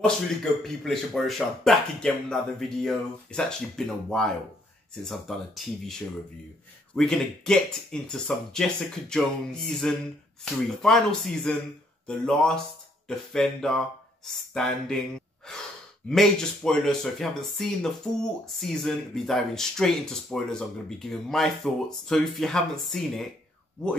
What's really good people, it's your boy Rashad back again with another video. It's actually been a while since I've done a TV show review. We're gonna get into some Jessica Jones season three. The final season, the last defender standing. Major spoilers, so if you haven't seen the full season, we'll be diving straight into spoilers. I'm gonna be giving my thoughts. So if you haven't seen it, what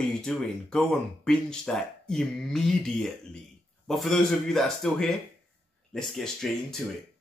are you doing? Go and binge that immediately. But for those of you that are still here, let's get straight into it.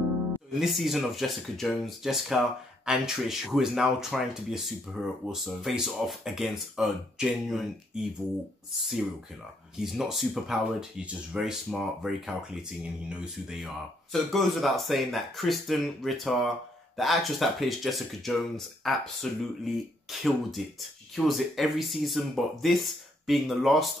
In this season of Jessica Jones, Jessica and Trish, who is now trying to be a superhero also, face off against a genuine evil serial killer. He's not superpowered, he's just very smart, very calculating, and he knows who they are. So it goes without saying that Krysten Ritter, the actress that plays Jessica Jones, absolutely killed it. She kills it every season, but this being the last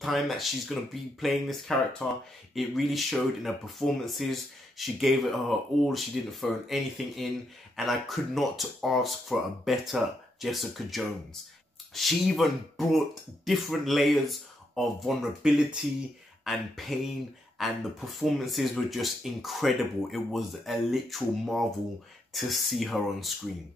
time that she's going to be playing this character, it really showed in her performances. She gave it her all. She didn't phone anything in. And I could not ask for a better Jessica Jones. She even brought different layers of vulnerability and pain and the performances were just incredible. It was a literal marvel to see her on screen.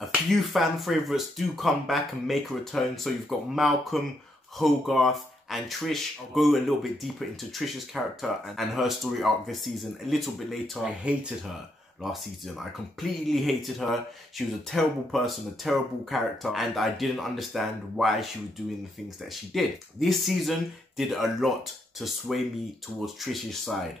A few fan favourites do come back and make a return. So you've got Malcolm, Hogarth, and Trish. Oh, I'll go a little bit deeper into Trish's character and, and her story arc this season a little bit later. I hated her last season. I completely hated her. She was a terrible person, a terrible character, and I didn't understand why she was doing the things that she did. This season did a lot to sway me towards Trish's side.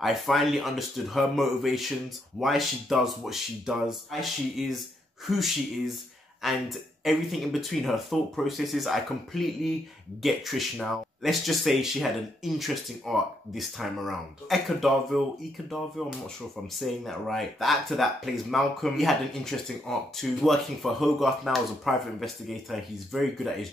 I finally understood her motivations, why she does what she does, why she is who she is, and everything in between her thought processes. I completely get Trish now. Let's just say she had an interesting arc this time around. Eka Darville, Eka Darville, I'm not sure if I'm saying that right. The actor that plays Malcolm, he had an interesting arc too. Working for Hogarth now as a private investigator, he's very good at his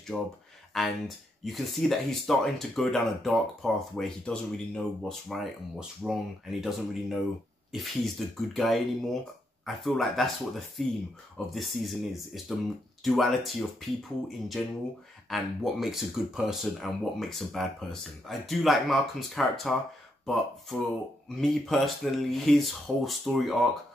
job and you can see that he's starting to go down a dark path where he doesn't really know what's right and what's wrong and he doesn't really know if he's the good guy anymore. I feel like that's what the theme of this season is. It's the duality of people in general and what makes a good person and what makes a bad person. I do like Malcolm's character, but for me personally, his whole story arc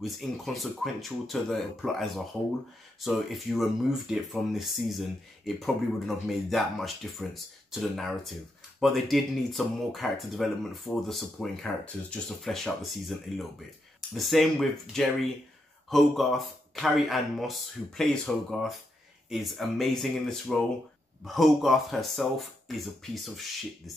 was inconsequential to the plot as a whole. So if you removed it from this season, it probably wouldn't have made that much difference to the narrative. But they did need some more character development for the supporting characters just to flesh out the season a little bit. The same with Jerry, Hogarth, Carrie-Anne Moss, who plays Hogarth, is amazing in this role. Hogarth herself is a piece of shit this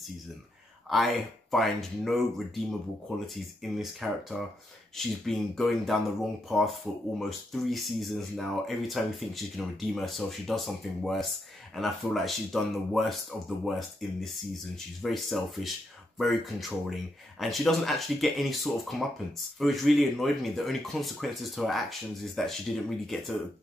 season. I find no redeemable qualities in this character. She's been going down the wrong path for almost three seasons now. Every time you think she's going to redeem herself, she does something worse. And I feel like she's done the worst of the worst in this season. She's very selfish, very controlling, and she doesn't actually get any sort of comeuppance. Which really annoyed me. The only consequences to her actions is that she didn't really get to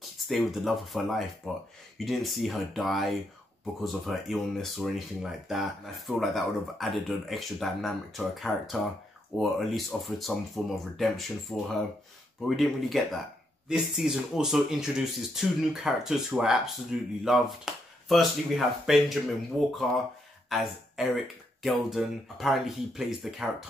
stay with the love of her life, but you didn't see her die because of her illness or anything like that. And I feel like that would have added an extra dynamic to her character or at least offered some form of redemption for her. But we didn't really get that. This season also introduces two new characters who I absolutely loved. Firstly, we have Benjamin Walker as Erik Gelden. Apparently he plays the character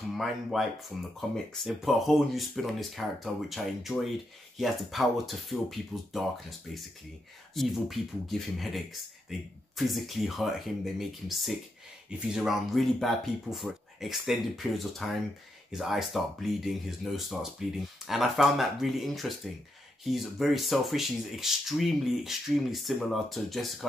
Mindwipe from the comics. They put a whole new spin on his character, which I enjoyed. He has the power to feel people's darkness, basically. Evil people give him headaches. They physically hurt him. They make him sick. If he's around really bad people for extended periods of time, his eyes start bleeding, his nose starts bleeding. And I found that really interesting. He's very selfish. He's extremely, extremely similar to Jessica.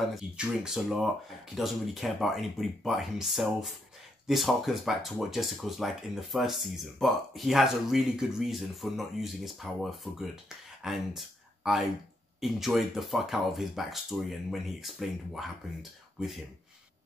And he drinks a lot. He doesn't really care about anybody but himself. This harkens back to what Jessica was like in the first season. But he has a really good reason for not using his power for good. And I enjoyed the fuck out of his backstory and when he explained what happened with him.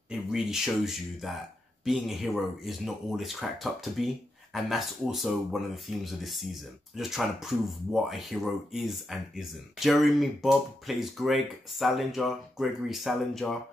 It really shows you that being a hero is not all it's cracked up to be. And that's also one of the themes of this season. Just trying to prove what a hero is and isn't. Jeremy Bobb plays Greg Salinger, Gregory Salinger,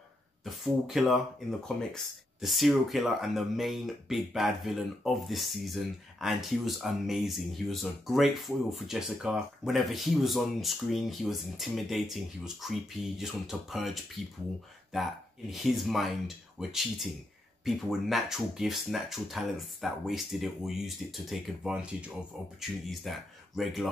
the Fool Killer in the comics the serial killer and the main big bad villain of this season. And he was amazing. He was a great foil for jessica. Whenever he was on screen he was intimidating. He was creepy. He just wanted to purge people that in his mind were cheating. People with natural gifts, natural talents that wasted it or used it to take advantage of opportunities that regular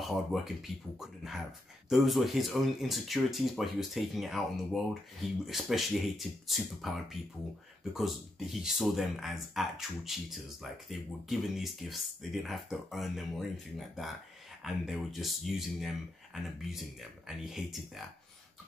hardworking people couldn't have. Those were his own insecurities, but he was taking it out on the world. He especially hated superpowered people because he saw them as actual cheaters. Like they were given these gifts, they didn't have to earn them or anything like that. And they were just using them and abusing them. And he hated that.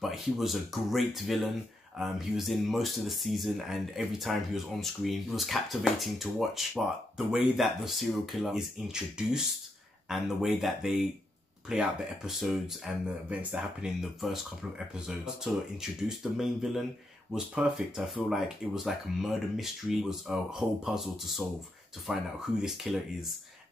But he was a great villain um, he was in most of the season and every time he was on screen, he was captivating to watch. But the way that the serial killer is introduced and the way that they play out the episodes and the events that happen in the first couple of episodes to introduce the main villain was perfect. I feel like it was like a murder mystery. It was a whole puzzle to solve to find out who this killer is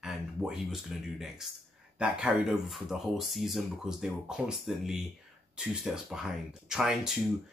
and what he was going to do next. That carried over for the whole season because they were constantly two steps behind. Trying to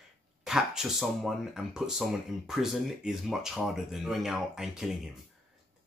capture someone and put someone in prison is much harder than going out and killing him.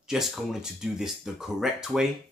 Jessica wanted to do this the correct way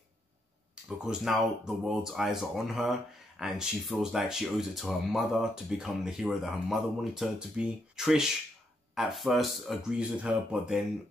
because now the world's eyes are on her and she feels like she owes it to her mother to become the hero that her mother wanted her to be. Trish at first agrees with her, but then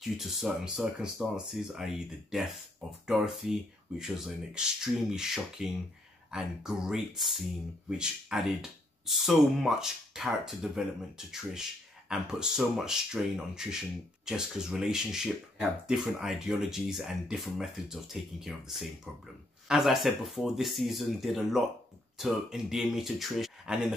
due to certain circumstances, i.e. the death of Dorothy, which was an extremely shocking and great scene, which added so much character development to Trish and put so much strain on Trish and Jessica's relationship, have different ideologies and different methods of taking care of the same problem. As I said before, this season did a lot to endear me to Trish. And in the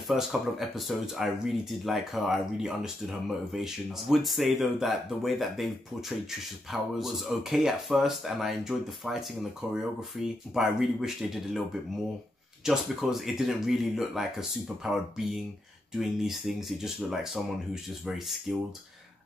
first couple of episodes, I really did like her. I really understood her motivations. I would say though that the way that they portrayed Trish's powers was okay at first, and I enjoyed the fighting and the choreography, but I really wish they did a little bit more just because it didn't really look like a superpowered being doing these things. It just looked like someone who's just very skilled,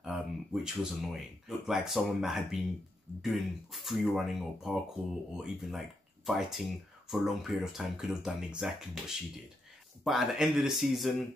um, which was annoying. It looked like someone that had been doing free running or parkour or even like fighting for a long period of time could have done exactly what she did. But at the end of the season,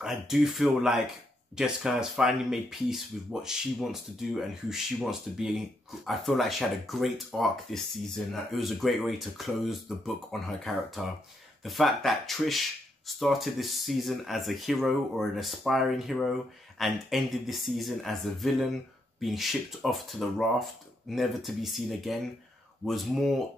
I do feel like Jessica has finally made peace with what she wants to do and who she wants to be. I feel like she had a great arc this season. It was a great way to close the book on her character. The fact that Trish started this season as a hero or an aspiring hero and ended this season as a villain being shipped off to the raft, never to be seen again, was more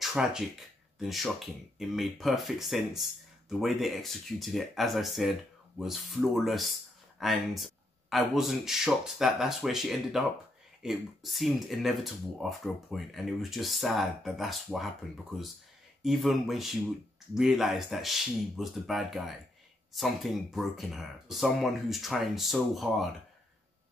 tragic than shocking. It made perfect sense. The way they executed it, as I said, was flawless and I wasn't shocked that that's where she ended up. It seemed inevitable after a point, and it was just sad that that's what happened because even when she realized that she was the bad guy, something broke in her. Someone who's trying so hard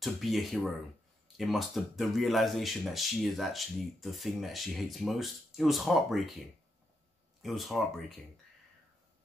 to be a hero, it must have the realization that she is actually the thing that she hates most. It was heartbreaking. It was heartbreaking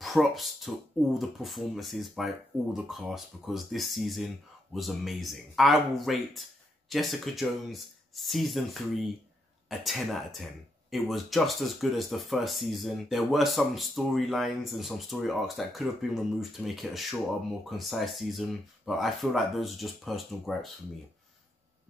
props to all the performances by all the cast because this season was amazing. I will rate Jessica Jones season 3 a 10 out of 10. It was just as good as the first season. There were some storylines and some story arcs that could have been removed to make it a shorter, more concise season, but I feel like those are just personal gripes for me.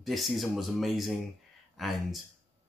This season was amazing, and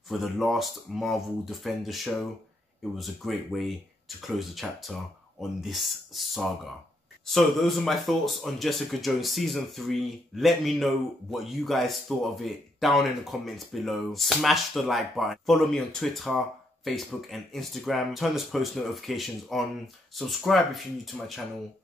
for the last Marvel Defender show, it was a great way to close the chapter on this saga. So those are my thoughts on Jessica Jones season 3. Let me know what you guys thought of it down in the comments below. Smash the like button. Follow me on Twitter, Facebook and Instagram. Turn those post notifications on. Subscribe if you're new to my channel.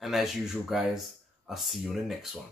And as usual guys, I'll see you in the next one.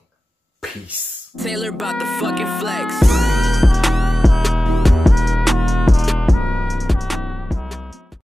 Peace. Taylor about the fucking flex.